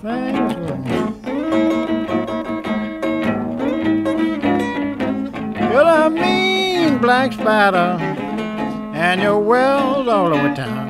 thing. You're a mean black spider, and you're weld all over town.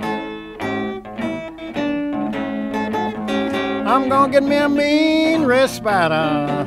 I'm gonna get me a mean red spider,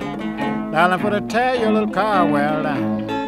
darling, for to tear your little car well down.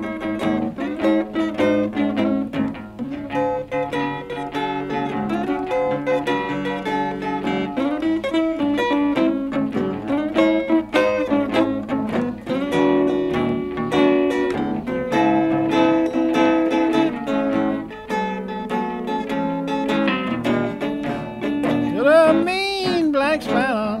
A mean black spider,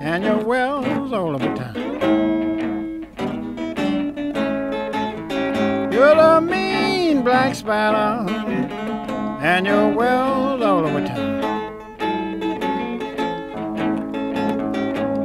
and your wells all over town. You're a mean black spider, and your wells all over town.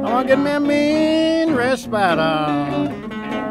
I'm gonna get me a mean red spider,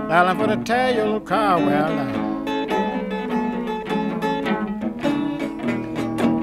darling, for to tear your little car well.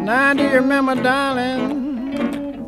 Now do you remember, darling,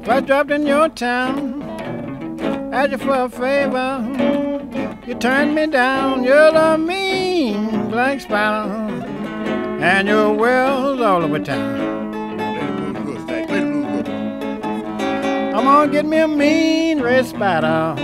I dropped in your town, asked you for a favor, you turned me down. You're the mean black spider, and your wells all over town. I'm gonna get me a mean red spider,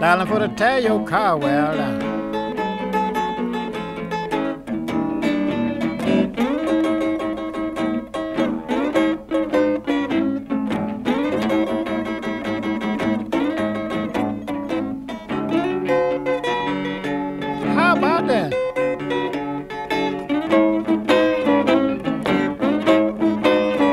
darling, for to tear your car well down.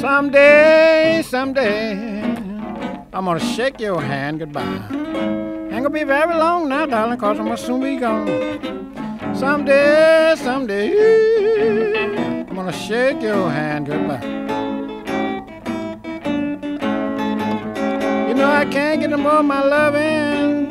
Someday, someday, I'm gonna shake your hand goodbye. Ain't gonna be very long now, darling, cause I'm gonna soon be gone. Someday, someday, I'm gonna shake your hand goodbye. You know I can't get no more of my loving,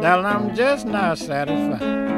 darling, I'm just not satisfied.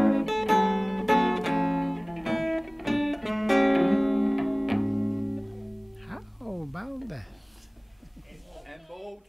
And bold.